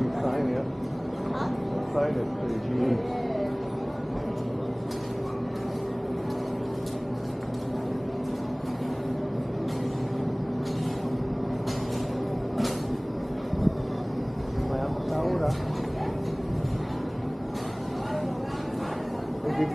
You sign it. Huh? Sign it for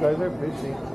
guys are fishing.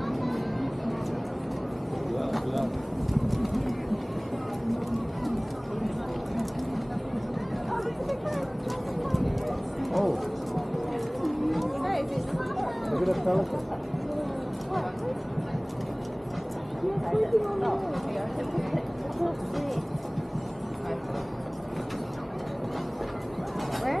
Where?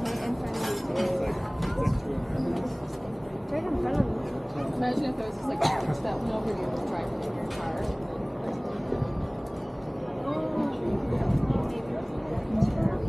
Right in front of you. Right in front of me. Imagine if there was just like a that went over you driving in your car. Let's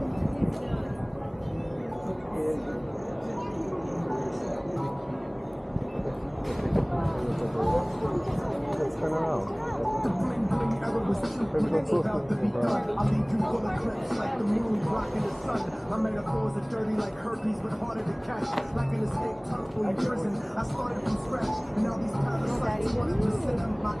Maybe go closer to. I leave you full of clips like the moon blocking the sun. My metaphors are dirty like herpes, but harder to catch. Like an escaped turtle in prison, I started from scratch. And now these parasites wanted to on my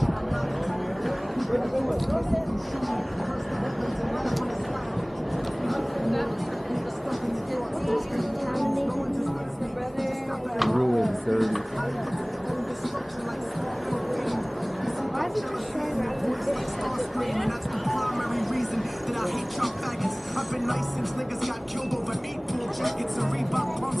I've been nice since niggas got killed over eight ball jackets and Reebok pumps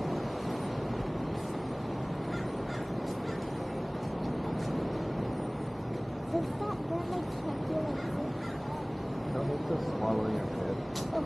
following our pet. Oh.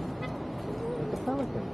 Like a pelican.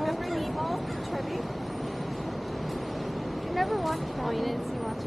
Remember Nemo? Trevi? You never watched that. Oh, you didn't see Watch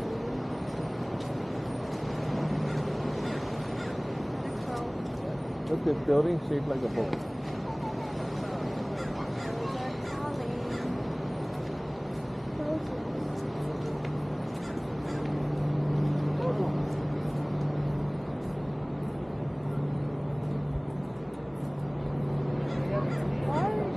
Look, this building shaped like a bowl.